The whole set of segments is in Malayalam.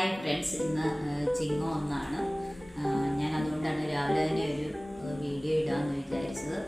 ഹായ് ഫ്രണ്ട്സ് ഇന്ന് ചിങ്ങോ ഒന്നാണ്. ഞാൻ അതുകൊണ്ടാണ് രാവിലെ തന്നെ ഒരു വീഡിയോ ഇടാമെന്ന് വിചാരിച്ചത്.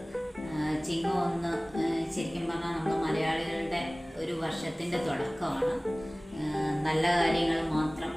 ചിങ്ങോ ഒന്ന് ശരിക്കും പറഞ്ഞാൽ നമ്മൾ മലയാളികളുടെ ഒരു വർഷത്തിന്റെ തുടക്കമാണ്. നല്ല കാര്യങ്ങൾ മാത്രം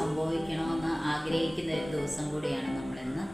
സംഭവിക്കണമെന്ന് ആഗ്രഹിക്കുന്ന ഒരു ദിവസം കൂടിയാണ് നമ്മളിന്ന്.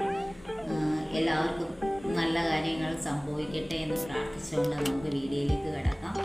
എല്ലാവർക്കും നല്ല കാര്യങ്ങൾ സംഭവിക്കട്ടെ എന്ന് പ്രാർത്ഥിച്ചുകൊണ്ട് നമുക്ക് വീഡിയോയിലേക്ക് കിടക്കാം.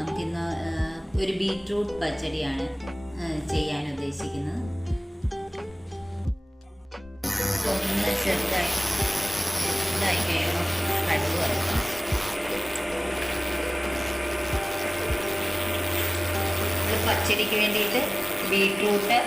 നമുക്കിന്ന് ഒരു ബീറ്റ്റൂട്ട് പച്ചടിയാണ് ചെയ്യാൻ ഉദ്ദേശിക്കുന്നത്? ഒന്ന് പച്ചടിക്ക് വേണ്ടിയിട്ട് ബീട്രൂട്ട്.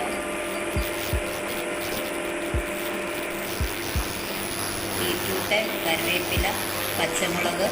ബീട്രൂട്ട് കറിവേപ്പില പച്ചമുളക്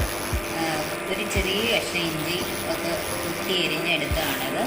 ഒരു ചെറിയ കഷ്ണം ഇഞ്ചി ഒക്കെ കുത്തി എരിഞ്ഞെടുത്തതാണത്.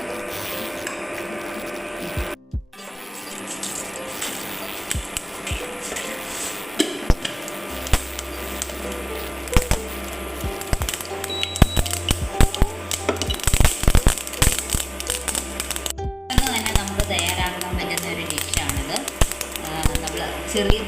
ചെറിയ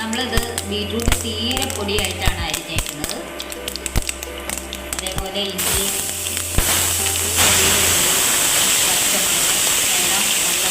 നമ്മളത് ബീട്രൂട്ട് തീരെ പൊടിയായിട്ടാണ് അരിഞ്ഞേക്കുന്നത്. അതേപോലെ ഇഞ്ചി ചെറിയ ഉള്ളി, പച്ചമുളക് എല്ലാം നല്ല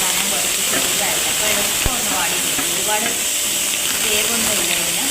കനം കുറച്ച് ചെറുതായിട്ട് അപ്പോൾ എളുപ്പം ഒന്ന് വാടി കിട്ടും ഒരുപാട് വേവൊന്നുമില്ല ഇതിന്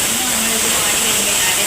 ഒന്ന് നമ്മളിത് വാടി വരുമ്പോൾ അര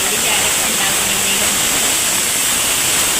ഇതിന്റെ അരപ്പുണ്ടാകുമ്പോഴത്തേക്കും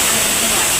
അതൊന്ന് വാടി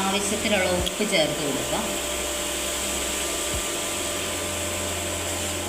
ആവശ്യത്തിനുള്ള ഉപ്പ് ചേർത്ത് കൊടുക്കാം.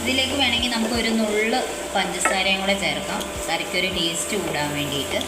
ഇതിലേക്ക് വേണമെങ്കിൽ നമുക്ക് ഒരു നുള്ള് പഞ്ചസാരയും കൂടെ ചേർക്കാം. കറിക്കൊരു ടേസ്റ്റ് കൂടാൻ വേണ്ടിയിട്ട്.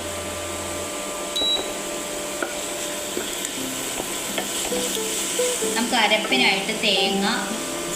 നമുക്ക് അരപ്പിനായിട്ട് തേങ്ങ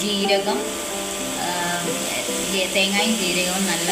ജീരകം തേങ്ങയും ജീരകവും നല്ല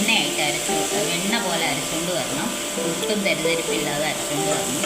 വെണ്ണയായിട്ട് അരച്ചു വെണ്ണ പോലെ അരച്ചുകൊണ്ട് വരണം. ഒട്ടും തരിതരിപ്പില്ലാതെ അരച്ചുകൊണ്ട് വരണം.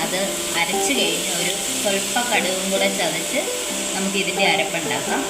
അത് അരച്ച് കഴിഞ്ഞ് ഒരു സ്വല്പ കടുകും കൂടെ ചതച്ച് നമുക്ക് ഇതിന്റെ അരപ്പുണ്ടാക്കാം.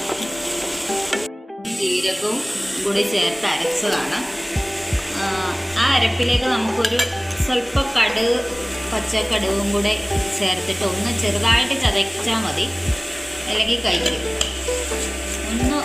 ജീരകവും കൂടി ചേർത്ത് അരച്ചതാണ്. ആ, അരപ്പിലേക്ക് നമുക്കൊരു സ്വല്പ കടുക് പച്ചക്കടുകും കൂടെ ചേർത്തിട്ട് ഒന്ന് ചെറുതായിട്ട് ചതച്ചാൽ മതി. അല്ലെങ്കിൽ കഴിക്കും ഒന്ന്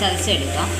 ചതച്ചെടുക്കാം.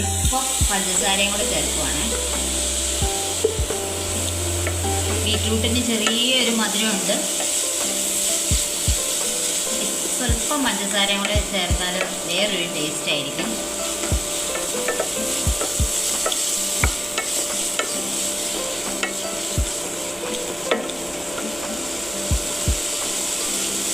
ഇപ്പോൾ പഞ്ചസാരയും കൂടെ ചേർക്കുവാണ്. ബീറ്റ്റൂട്ടിന് ചെറിയൊരു മധുരമുണ്ട്. സ്വല്പം പഞ്ചസാരയും കൂടെ ചേർത്താൽ വേറൊരു ടേസ്റ്റ് ആയിരിക്കും.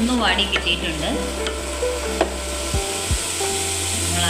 ഒന്ന് വാടി കിട്ടിയിട്ടുണ്ട്.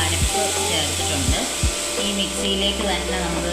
അരപ്പ് ചേർത്തിട്ടുണ്ട്. ഈ മിക്സിയിലേക്ക് തന്നെ നമുക്ക്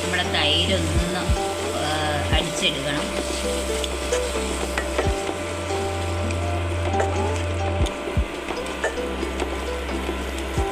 നമ്മുടെ തൈരൊന്ന് അടിച്ചെടുക്കണം.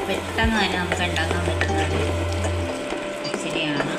പെട്ടെന്ന് തന്നെ നമുക്ക് ഉണ്ടാക്കാൻ പറ്റുന്ന ഒരു ശരിയാണ്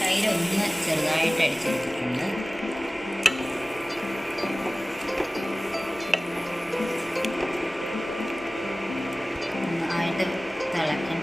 തൈര് ഒന്ന് ചെറുതായിട്ട് അടിച്ചെടുത്തിട്ടുണ്ട്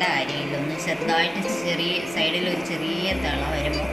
തിളക്കേണ്ട കാര്യമില്ല ഒന്ന് ചെറുതായിട്ട് ചെറിയ സൈഡിൽ ഒരു ചെറിയ തിള വരുമ്പോൾ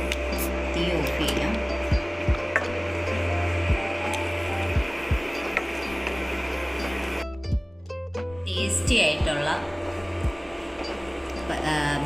തീ ഓഫ് ചെയ്യാം. ടേസ്റ്റി ആയിട്ടുള്ള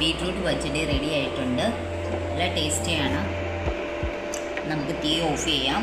ബീറ്റ്റൂട്ട് പച്ചടി റെഡി ആയിട്ടുണ്ട്. നല്ല ടേസ്റ്റിയാണ് നമുക്ക് തീ ഓഫ് ചെയ്യാം.